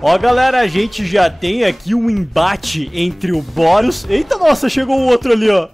Ó, galera, a gente já tem aqui um embate entre o Boros... Eita, nossa, chegou o outro ali, ó.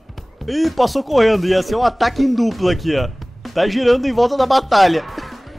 Ih, passou correndo. Ia ser um ataque em dupla aqui, ó. Tá girando em volta da batalha.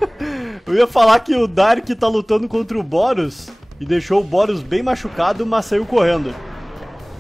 Eu ia falar que o Dark tá lutando contra o Boros e deixou o Boros bem machucado, mas saiu correndo.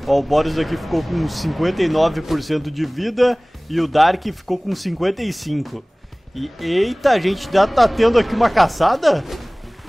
Ó, o Boros aqui ficou com 59% de vida e o Dark ficou com 55%. E eita, gente já tá tendo aqui uma caçada?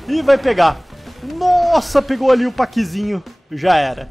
E vai pegar. Nossa, pegou ali o paquizinho. Já era.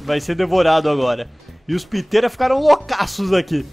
Vai ser devorado agora. E os piteiras ficaram loucaços aqui.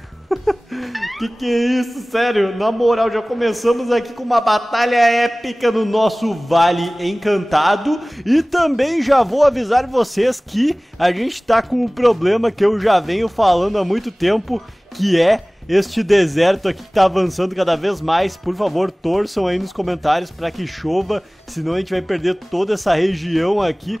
que que é isso, sério? Na moral, já começamos aqui com uma batalha épica no nosso Vale Encantado. E também já vou avisar vocês que a gente tá com um problema que eu já venho falando há muito tempo, que é este deserto aqui que tá avançando cada vez mais. Por favor, torçam aí nos comentários para que chova, senão a gente vai perder toda essa região aqui.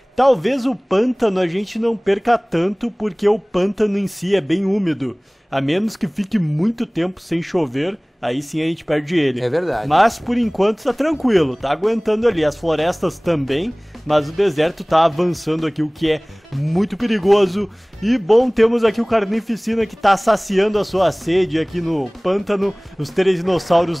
Talvez o pântano a gente não perca tanto, porque o pântano em si é bem úmido. A menos que fique muito tempo sem chover, aí sim a gente perde ele. É verdade. Mas por enquanto tá tranquilo, tá aguentando ali. As florestas também, mas o deserto tá avançando aqui, o que é muito perigoso. E bom, temos aqui o Carnificina que tá saciando a sua sede aqui no pântano. Os pteridinossauros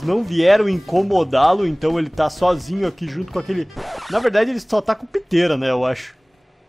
não vieram incomodá-lo, então ele tá sozinho aqui junto com aquele... Na verdade ele só tá com piteira, né, eu acho.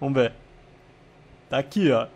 Vamos ver. Tá aqui, ó.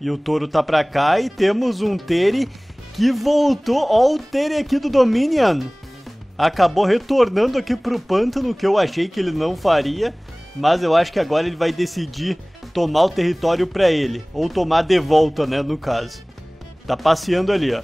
E o touro tá pra cá e temos um Tere que voltou. Ó o Tere aqui do Dominion. Acabou retornando aqui pro pântano, que eu achei que ele não faria. Mas eu acho que agora ele vai decidir tomar o território pra ele. Ou tomar de volta, né, no caso. Tá passeando ali, ó.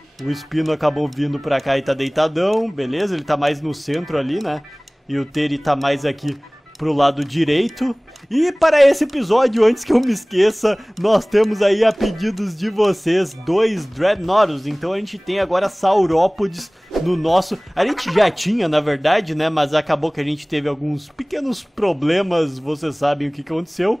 O Espino acabou vindo pra cá e tá deitadão, beleza? Ele tá mais no centro ali, né? E o Tere tá mais aqui pro lado direito. E para esse episódio, antes que eu me esqueça, nós temos aí a pedidos de vocês dois Dreadnoughts. Então a gente tem agora Saurópodes no nosso... A gente já tinha, na verdade, né? Mas acabou que a gente teve alguns pequenos problemas, vocês sabem o que aconteceu.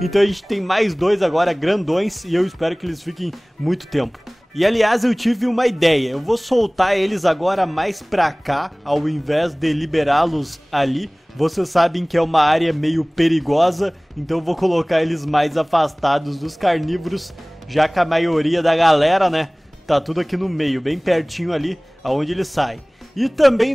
Então a gente tem mais dois agora grandões e eu espero que eles fiquem muito tempo. E aliás, eu tive uma ideia. Eu vou soltar eles agora mais pra cá, ao invés de liberá-los ali. Vocês sabem que é uma área meio perigosa, então eu vou colocar eles mais afastados dos carnívoros, já que a maioria da galera, né, tá tudo aqui no meio, bem pertinho ali, aonde eles saem. E também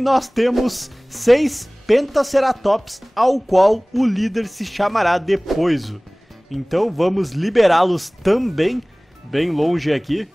nós temos seis Pentaceratops, ao qual o líder se chamará depois. Então vamos liberá-los também, bem longe aqui,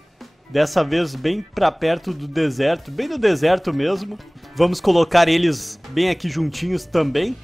Dessa vez bem para perto do deserto, bem no deserto mesmo. Vamos colocar eles bem aqui juntinhos também.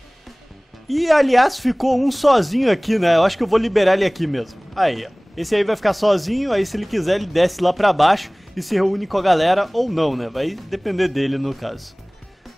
E aliás, ficou um sozinho aqui, né? Eu acho que eu vou liberar ele aqui mesmo. Aí, ó. Esse aí vai ficar sozinho, aí se ele quiser ele desce lá pra baixo e se reúne com a galera ou não, né? Vai depender dele no caso.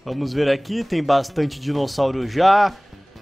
Vamos ver aqui, tem bastante dinossauro já,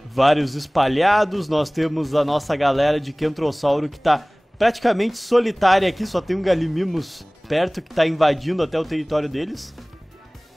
vários espalhados. Nós temos a nossa galera de Kentrossauro que tá praticamente solitária aqui, só tem um Galimimos perto que está invadindo até o território deles.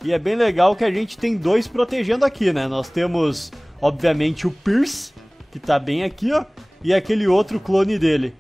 E é bem legal que a gente tem dois protegendo aqui, né? Nós temos, obviamente, o Pierce, que está bem aqui, ó, e aquele outro clone dele.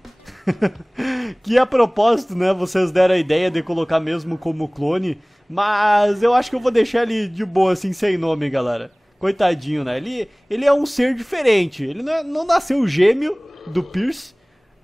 que a propósito, né, vocês deram a ideia de colocar mesmo como clone, mas eu acho que eu vou deixar ele de boa, assim, sem nome, galera. Coitadinho, né? Ele, ele é um ser diferente, ele não, é, não nasceu gêmeo do Pierce,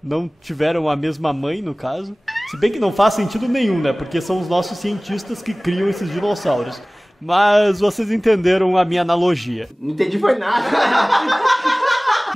não tiveram a mesma mãe, no caso. Se bem que não faz sentido nenhum, né? Porque são os nossos cientistas que criam esses dinossauros. Mas vocês entenderam a minha analogia. Não entendi foi nada.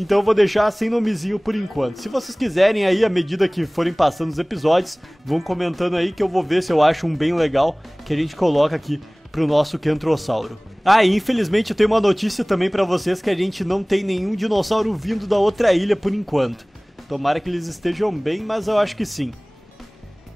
Então eu vou deixar sem nomezinho por enquanto. Se vocês quiserem aí, à medida que forem passando os episódios, vão comentando aí que eu vou ver se eu acho um bem legal que a gente coloca aqui pro nosso Kentrossauro. Ah, e infelizmente eu tenho uma notícia também para vocês que a gente não tem nenhum dinossauro vindo da outra ilha por enquanto. Tomara que eles estejam bem, mas eu acho que sim.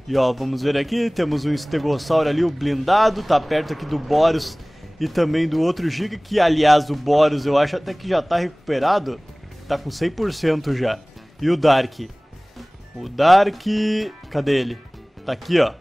E ó, vamos ver aqui, temos um estegossauro ali, o blindado, tá perto aqui do Boros e também do outro Giga, que aliás o Boros eu acho até que já tá recuperado, tá com 100% já. E o Dark? O Dark, cadê ele? Tá aqui ó,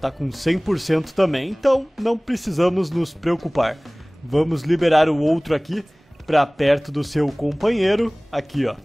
tá com 100% também, então não precisamos nos preocupar. Vamos liberar o outro aqui para perto do seu companheiro, aqui ó.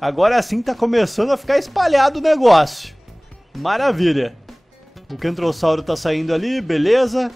Agora sim tá começando a ficar espalhado o negócio. Maravilha. O Kentrossauro tá saindo ali, beleza.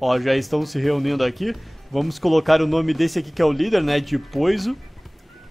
Ó, já estão se reunindo aqui. Vamos colocar o nome desse aqui que é o líder, né, de Poiso.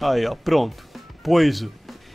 Aí, ó, pronto. Poiso.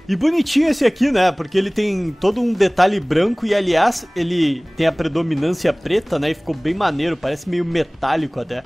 E bonitinho esse aqui, né? Porque ele tem todo um detalhe branco e, aliás, ele tem a predominância preta, né? E ficou bem maneiro, parece meio metálico até.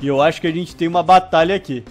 E eu acho que a gente tem uma batalha aqui.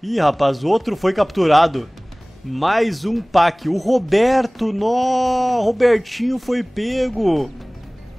Ih, rapaz, outro foi capturado. Mais um pack. O Roberto, nó, Robertinho foi pego.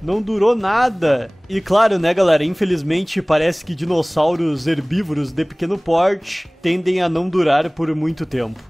Não durou nada. E claro, né, galera, infelizmente parece que dinossauros herbívoros de pequeno porte tendem a não durar por muito tempo.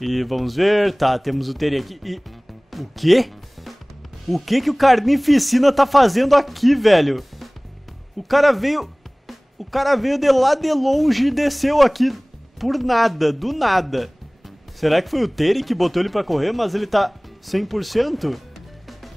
E vamos ver, tá, temos o Teri aqui. E o quê? O que que o Carnificina tá fazendo aqui, velho? O cara veio... O cara veio de lá de longe e desceu aqui por nada, do nada. Será que foi o Teri que botou ele pra correr, mas ele tá 100%?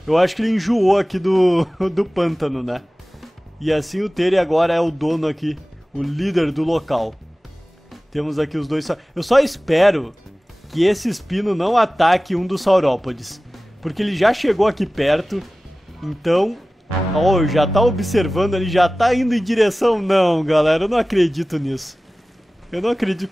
Eu acho que ele enjoou aqui do, do pântano, né? E assim o Teri agora é o dono aqui, o líder do local. Temos aqui os dois... Eu só espero que esse espino não ataque um dos saurópodes. Porque ele já chegou aqui perto, então... Oh, já tá observando ali, já tá indo em direção... Não, galera, eu não acredito nisso. Eu não acredito...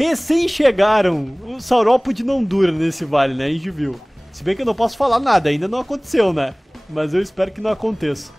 Recém chegaram, o saurópode não dura nesse vale, né? A gente viu. Se bem que eu não posso falar nada, ainda não aconteceu, né? Mas eu espero que não aconteça.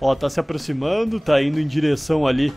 Ó, tá se aproximando, tá indo em direção ali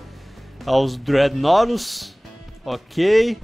aos Dreadnoughts. Ok.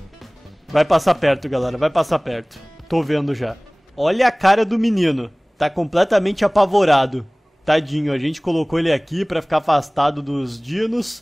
Vai passar perto, galera, vai passar perto. Tô vendo já. Olha a cara do menino. Tá completamente apavorado. Tadinho, a gente colocou ele aqui para ficar afastado dos dinos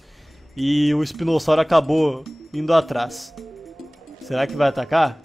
e o espinossauro acabou indo atrás. Será que vai atacar?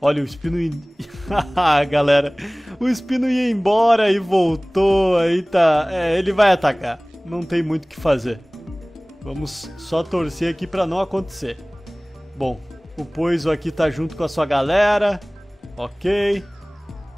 Olha, o espino... galera, o espino ia embora e voltou, aí tá... É, ele vai atacar. Não tem muito o que fazer. Vamos só torcer aqui para não acontecer. Bom, o Poiso aqui tá junto com a sua galera. Ok.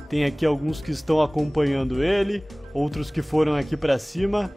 Tem aqui alguns que estão acompanhando ele. Outros que foram aqui pra cima.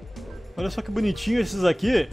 Olha só que bonitinho esses aqui.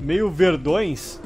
Meio verdões.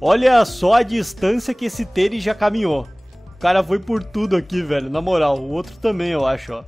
Olha só a distância que esse Teri já caminhou. O cara foi por tudo aqui, velho. Na moral. O outro também, eu acho, ó.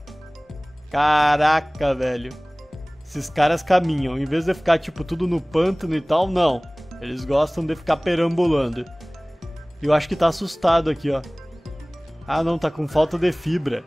Caraca, velho. Esses caras caminham. Em vez de ficar, tipo, tudo no pântano e tal, não. Eles gostam de ficar perambulando. Eu acho que tá assustado aqui, ó. Ah, não, tá com falta de fibra.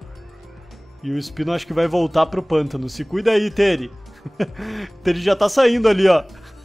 E o Espino acho que vai voltar pro pântano. Se cuida aí, Teri. Teri já tá saindo ali, ó.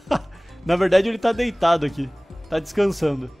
Na verdade, ele tá deitado aqui. Tá descansando.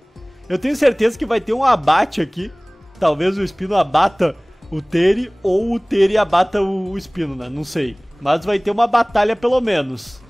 Eu tenho certeza que vai ter um abate aqui. Talvez o Espino abata o Teri ou o Teri abata o Espino, né? Não sei. Mas vai ter uma batalha pelo menos.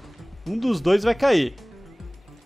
Um dos dois vai cair.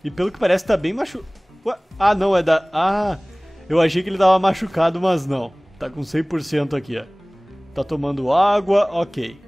E pelo que parece tá bem machucado. Ah, não, é da... Ah, eu achei que ele tava machucado, mas não. Tá com 100% aqui, ó. Tá tomando água, ok.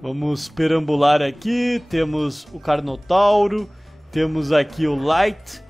Vamos perambular aqui. Temos o Carnotauro. Temos aqui o Light,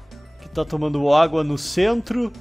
tá tomando água no centro.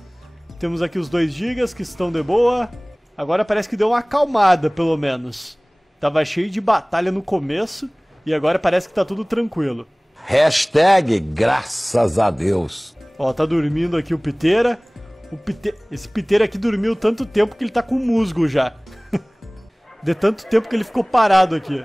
Temos aqui os dois gigas que estão de boa. Agora parece que deu uma acalmada, pelo menos. Tava cheio de batalha no começo. E agora parece que tá tudo tranquilo. Hashtag graças a Deus. Ó, tá dormindo aqui o Piteira. O Pite... Esse Piteira aqui dormiu tanto tempo que ele tá com musgo já. de tanto tempo que ele ficou parado aqui.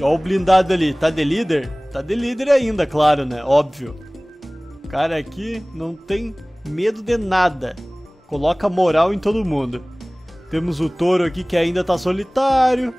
Ó o blindado ali, tá de líder? Tá de líder ainda, claro, né? Óbvio. Cara aqui não tem medo de nada. Coloca moral em todo mundo. Temos o touro aqui que ainda tá solitário.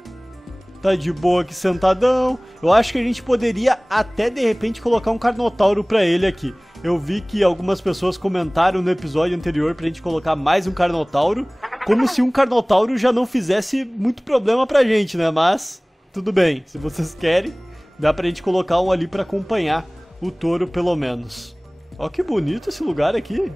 Tá de boa aqui sentadão. Eu acho que a gente poderia até de repente colocar um Carnotauro pra ele aqui. Eu vi que algumas pessoas comentaram no episódio anterior pra gente colocar mais um Carnotauro. Como se um Carnotauro já não fizesse muito problema pra gente, né? Mas, tudo bem. Se vocês querem, dá pra gente colocar um ali pra acompanhar o touro, pelo menos. Ó que bonito esse lugar aqui.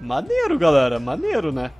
Maneiro, galera. Maneiro, né?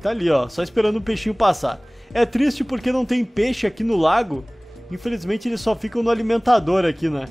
Tá ali, ó. Só esperando o peixinho passar. É triste porque não tem peixe aqui no lago. Infelizmente eles só ficam no alimentador aqui, né?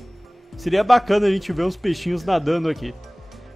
Seria bacana a gente ver uns peixinhos nadando aqui.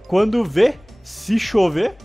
Quando vê, se chover,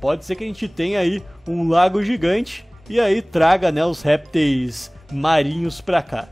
pode ser que a gente tenha aí um lago gigante e aí traga né, os répteis marinhos pra cá.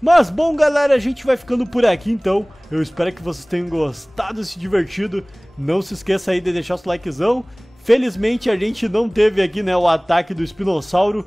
Mas bom galera, a gente vai ficando por aqui então. Eu espero que vocês tenham gostado e se divertido. Não se esqueça aí de deixar o likezão. Felizmente a gente não teve aqui, né, o ataque do espinossauro.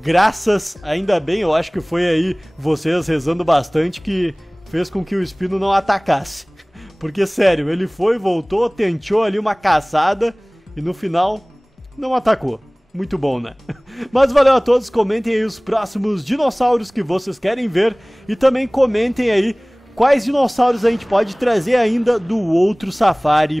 Graças, ainda bem, eu acho que foi aí vocês rezando bastante que fez com que o espino não atacasse. Porque sério, ele foi, voltou, tentou ali uma caçada e no final não atacou. Muito bom, né? Mas valeu a todos, comentem aí os próximos dinossauros que vocês querem ver e também comentem aí quais dinossauros a gente pode trazer ainda do outro safari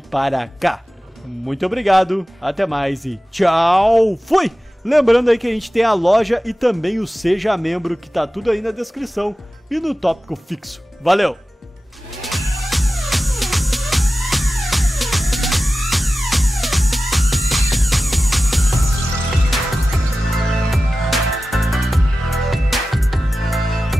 para cá. Muito obrigado, até mais e tchau, fui! Lembrando aí que a gente tem a loja e também o Seja Membro, que tá tudo aí na descrição e no tópico fixo. Valeu!